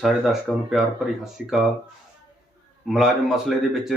ਸਾਰੇ ਦਰਸ਼ਕਾਂ ਨੂੰ ਪਿਆਰ ਭਰੀ ਸਤਿ ਸ਼੍ਰੀ ਅਕਾਲ। ਮੁਲਾਜ਼ਮ ਮਸਲੇ ਦੇ ਵਿੱਚ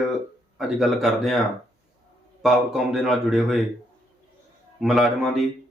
ਅੱਜ ਗੱਲ ਕਰਦੇ ਹਾਂ। ਪਾਵਰਕੌਮ ਦੇ ਨਾਲ ਜੁੜੇ ਹੋਏ ਮੁਲਾਜ਼ਮਾਂ ਦੀ।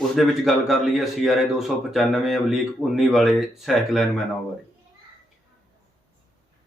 ਉਸ ਦੇ ਵਿੱਚ ਗੱਲ ਕਰ ਲਈਏ ਸੀਆਰਏ 295 ਅਬਲੀਕ 19 ਵਾਲੇ ਸਹਾਇਕ ਲਾਈਨਮੈਨਾਂ ਬਾਰੇ।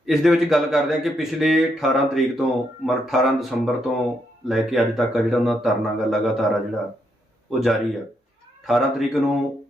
ਇਸ ਦੇ ਵਿੱਚ ਗੱਲ ਕਰਦੇ ਹਾਂ ਕਿ ਪਿਛਲੇ 18 ਤਰੀਕ ਤੋਂ ਮਰ 18 ਦਸੰਬਰ ਤੋਂ ਲੈ ਕੇ ਅੱਜ ਤੱਕ ਜਿਹੜਾ ਉਹਨਾਂ ਦਾ ਧਰਨਾ ਗਾ, ਲਗਾਤਾਰ ਆ ਜਿਹੜਾ, ਉਹ ਜਾਰੀ ਆ। 18 ਤਰੀਕ ਨੂੰ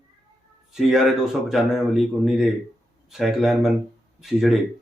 ਸੀਆਰਏ 295 ਮਲੀਕ 19 ਦੇ ਸਾਈਕਲ ਸੀ ਜਿਹੜੇ,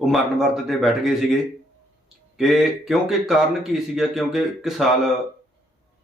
ਉਹ ਮਰਨ ਵਰਤ ਤੇ ਬੈਠ ਗਏ ਸੀਗੇ। ਕਿ ਕਿਉਂਕਿ ਕਾਰਨ ਕੀ ਸੀਗਾ? ਕਿਉਂਕਿ ਇੱਕ ਸਾਲ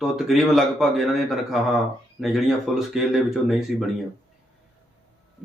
ਤੋਂ ਤਕਰੀਬਨ ਲਗਭਗ ਇਹਨਾਂ ਦੀਆਂ ਤਨਖਾਹਾਂ ਨੇ ਜਿਹੜੀਆਂ ਫੁੱਲ ਸਕੇਲ ਦੇ ਵਿੱਚੋਂ ਨਹੀਂ ਸੀ ਬਣੀਆਂ।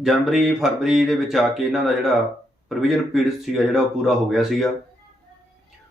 ਜਨਵਰੀ, ਫਰਵਰੀ ਦੇ ਵਿੱਚ ਆ ਕੇ ਇਹਨਾਂ ਦਾ ਜਿਹੜਾ ਪ੍ਰੋਵੀਜ਼ਨ ਪੀਰੀਅਡ ਸੀਗਾ, ਜਿਹੜਾ ਉਹ ਪੂਰਾ ਹੋ ਗਿਆ ਸੀਗਾ।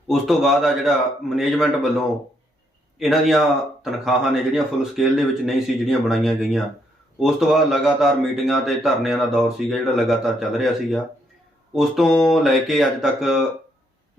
ਉਸ ਤੋਂ ਬਾਅਦ ਆ ਜਿਹੜਾ ਮੈਨੇਜਮੈਂਟ ਵੱਲੋਂ ਇਹਨਾਂ ਦੀਆਂ ਤਨਖਾਹਾਂ ਨੇ ਜਿਹੜੀਆਂ ਫੁੱਲ ਸਕੇਲ ਦੇ ਵਿੱਚ ਨਹੀਂ ਸੀ, ਜਿਹੜੀਆਂ ਬਣਾਈਆਂ ਗਈਆਂ ਉਸ ਤੋਂ ਬਾਅਦ ਲਗਾਤਾਰ ਮੀਟਿੰਗਾਂ ਤੇ ਧਰਨਿਆਂ ਦਾ ਦੌਰ ਸੀਗਾ, ਜਿਹੜਾ ਲਗਾਤਾਰ ਚੱਲ ਰਿਹਾ ਸੀਗਾ। ਉਸ ਤੋਂ ਲੈ ਕੇ ਅੱਜ ਤੱਕ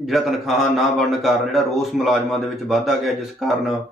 ਜਿਹੜਾ ਤਨਖਾਹਾਂ ਨਾ ਬਣਨ ਕਾਰਨ, ਜਿਹੜਾ ਰੋਸ ਮੁਲਾਜ਼ਮਾਂ ਦੇ ਵਿੱਚ ਵਾਧਾ ਗਿਆ, ਜਿਸ ਕਾਰਨ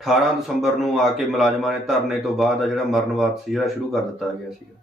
18 ਦਸੰਬਰ ਨੂੰ ਆ ਕੇ ਮੁਲਾਜ਼ਮਾਂ ਨੇ ਧਰਨੇ ਤੋਂ ਬਾਅਦ ਆ ਜਿਹੜਾ ਮਰਨ ਵਾਤ ਸੀ ਜਿਹੜਾ ਸ਼ੁਰੂ ਕਰ ਦਿੱਤਾ ਗਿਆ ਸੀਗਾ।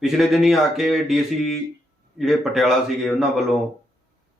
ਪਿਛਲੇ ਦਿਨੀ ਆ ਕੇ ਡੀਸੀ ਜਿਹੜੇ ਪਟਿਆਲਾ ਸੀਗੇ, ਉਹਨਾਂ ਵੱਲੋਂ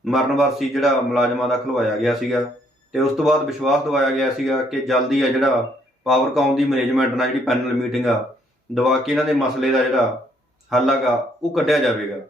ਮਰਨ ਵਾਰਸੀ ਜਿਹੜਾ ਮੁਲਾਜ਼ਮਾਂ ਦਾ ਖਲਵਾਇਆ ਗਿਆ ਸੀਗਾ ਤੇ ਉਸ ਤੋਂ ਬਾਅਦ ਵਿਸ਼ਵਾਸ ਦਵਾਇਆ ਗਿਆ ਸੀਗਾ ਕਿ ਜਲਦੀ ਆ ਜਿਹੜਾ ਪਾਵਰਕਾਮ ਦੀ ਮੈਨੇਜਮੈਂਟ ਨਾਲ ਜਿਹੜੀ ਪੈਨਲ ਮੀਟਿੰਗ ਆ, ਦਵਾ ਕੇ ਇਹਨਾਂ ਦੇ ਮਸਲੇ ਦਾ ਜਿਹੜਾ ਹੱਲ ਹੈਗਾ, ਉਹ ਕੱਢਿਆ ਜਾਵੇਗਾ।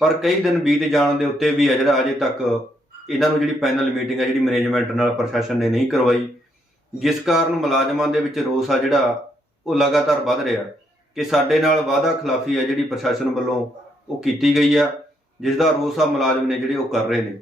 ਪਰ ਕਈ ਦਿਨ ਬੀਤ ਜਾਣ ਦੇ ਉੱਤੇ ਵੀ ਹੈ ਜਿਹੜਾ ਅਜੇ ਤੱਕ ਇਹਨਾਂ ਨੂੰ ਜਿਹੜੀ ਪੈਨਲ ਮੀਟਿੰਗ ਆ, ਜਿਹੜੀ ਮੈਨੇਜਮੈਂਟ ਨਾਲ ਪ੍ਰਸ਼ਾਸਨ ਨੇ ਨਹੀਂ ਕਰਵਾਈ, ਜਿਸ ਕਾਰਨ ਮੁਲਾਜ਼ਮਾਂ ਦੇ ਵਿੱਚ ਰੋਸ ਆ ਜਿਹੜਾ, ਉਹ ਲਗਾਤਾਰ ਵੱਧ ਰਿਹਾ। ਕਿ ਸਾਡੇ ਨਾਲ ਵਾਅਦਾ ਖਿਲਾਫੀ ਆ ਜਿਹੜੀ ਪ੍ਰਸ਼ਾਸਨ ਵੱਲੋਂ ਉਹ ਕੀਤੀ ਗਈ ਆ, ਜਿਸ ਦਾ ਰੋਸ ਆ ਮੁਲਾਜ਼ਮ ਨੇ ਜਿਹੜੇ ਉਹ ਕਰ ਰਹੇ ਨੇ।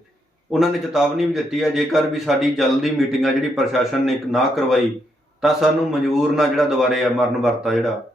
ਉਹਨਾਂ ਨੇ ਚੇਤਾਵਨੀ ਵੀ ਦਿੱਤੀ ਹੈ ਜੇਕਰ ਵੀ ਸਾਡੀ ਜਲਦੀ ਮੀਟਿੰਗ ਆ ਜਿਹੜੀ ਪ੍ਰਸ਼ਾਸਨ ਨੇ ਨਾ ਕਰਵਾਈ ਤਾਂ ਸਾਨੂੰ ਮਜਬੂਰ ਨਾ ਜਿਹੜਾ ਦੁਬਾਰੇ ਆ, ਮਰਨ ਵਰਤਾ ਜਿਹੜਾ,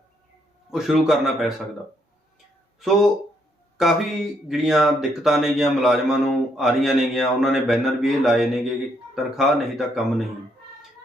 ਉਹ ਸ਼ੁਰੂ ਕਰਨਾ ਪੈ ਸਕਦਾ। ਸੋ ਕਾਫੀ ਜਿਹੜੀਆਂ ਦਿੱਕਤਾਂ ਨੇਗੀਆਂ ਮੁਲਾਜ਼ਮਾਂ ਨੂੰ ਆ ਰਹੀਆਂ ਨੇਗੀਆਂ ਉਹਨਾਂ ਨੇ ਬੈਨਰ ਵੀ ਇਹ ਲਾਏ ਨੇਗੇ ਕਿ ਤਨਖਾਹ ਨਹੀਂ ਤਾਂ ਕੰਮ ਨਹੀਂ।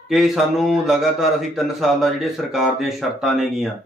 ਕਿ ਸਾਨੂੰ ਲਗਾਤਾਰ ਅਸੀਂ 3 ਸਾਲ ਦਾ ਜਿਹੜੇ ਸਰਕਾਰ ਦੀਆਂ ਸ਼ਰਤਾਂ ਨੇਗੀਆਂ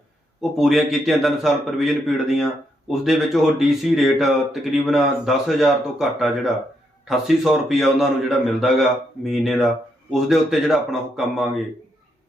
ਉਹ ਪੂਰੀਆਂ ਕੀਤੀਆਂ 3 ਸਾਲ ਪ੍ਰੋਵੀਜ਼ਨ ਪੀੜ ਦੀਆਂ, ਉਸ ਦੇ ਵਿੱਚ ਉਹ ਡੀਸੀ ਰੇਟ ਤਕਰੀਬਨ 10000 ਤੋਂ ਘੱਟ ਆ ਜਿਹੜਾ 8800 ਰੁਪਿਆ ਉਹਨਾਂ ਨੂੰ ਜਿਹੜਾ ਮਿਲਦਾਗਾ ਮਹੀਨੇ ਦਾ, ਉਸ ਦੇ ਉੱਤੇ ਜਿਹੜਾ ਆਪਣਾ ਉਹ ਕੰਮ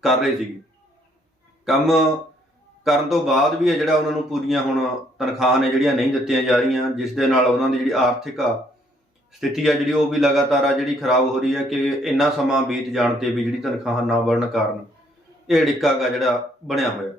ਕਰ ਰਹੇ ਸੀਗੇ। ਕੰਮ ਕਰਨ ਤੋਂ ਬਾਅਦ ਵੀ ਹੈ ਜਿਹੜਾ ਉਹਨਾਂ ਨੂੰ ਪੂਰੀਆਂ ਹੁਣ ਤਨਖਾਹਾਂ ਨੇ ਜਿਹੜੀਆਂ ਨਹੀਂ ਦਿੱਤੀਆਂ ਜਾ ਰਹੀਆਂ, ਜਿਸ ਦੇ ਨਾਲ ਉਹਨਾਂ ਦੀ ਜਿਹੜੀ ਆਰਥਿਕ ਆ ਸਥਿਤੀ ਆ ਜਿਹੜੀ ਉਹ ਵੀ ਲਗਾਤਾਰ ਆ ਜਿਹੜੀ ਖਰਾਬ ਹੋ ਰਹੀ ਹੈ ਕਿ ਇੰਨਾ ਸਮਾਂ ਬੀਤ ਜਾਣ ਤੇ ਵੀ ਜਿਹੜੀ ਤਨਖਾਹਾਂ ਨਾ ਵੜਨ ਕਾਰਨ ਇਹ ਅੜਿੱਕਾ ਜਿਹੜਾ ਬਣਿਆ ਹੋਇਆ।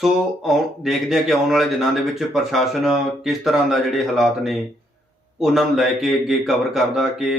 ਸੋ ਆਉਣ, ਦੇਖਦੇ ਆ ਕਿ ਆਉਣ ਵਾਲੇ ਦਿਨਾਂ ਦੇ ਵਿੱਚ ਪ੍ਰਸ਼ਾਸਨ ਕਿਸ ਤਰ੍ਹਾਂ ਦਾ ਜਿਹੜੇ ਹਾਲਾਤ ਨੇ ਉਹਨਾਂ ਨੂੰ ਲੈ ਕੇ ਅੱਗੇ ਕਵਰ ਕਰਦਾ ਕਿ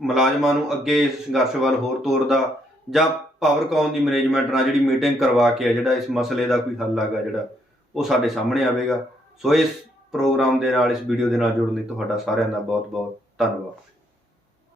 ਮੁਲਾਜ਼ਮਾਂ ਨੂੰ ਅੱਗੇ ਇਸ ਸੰਘਰਸ਼ ਵੱਲ ਹੋਰ ਤੋਰਦਾ। ਜਾਂ ਪਾਵਰਕੌਮ ਦੀ ਮੈਨੇਜਮੈਂਟ ਨਾਲ ਜਿਹੜੀ ਮੀਟਿੰਗ ਕਰਵਾ ਕੇ ਆ, ਜਿਹੜਾ ਇਸ ਮਸਲੇ ਦਾ ਕੋਈ ਹੱਲ ਆਗਾ ਜਿਹੜਾ, ਉਹ ਸਾਡੇ ਸਾਹਮਣੇ ਆਵੇਗਾ। ਸੋ ਇਸ ਪ੍ਰੋਗਰਾਮ ਦੇ ਨਾਲ, ਇਸ ਵੀਡੀਓ ਦੇ ਨਾਲ ਜੁੜਨ ਲਈ ਤੁਹਾਡਾ ਸਾਰਿਆਂ ਦਾ ਬਹੁਤ ਬਹੁਤ ਧੰਨਵਾਦ।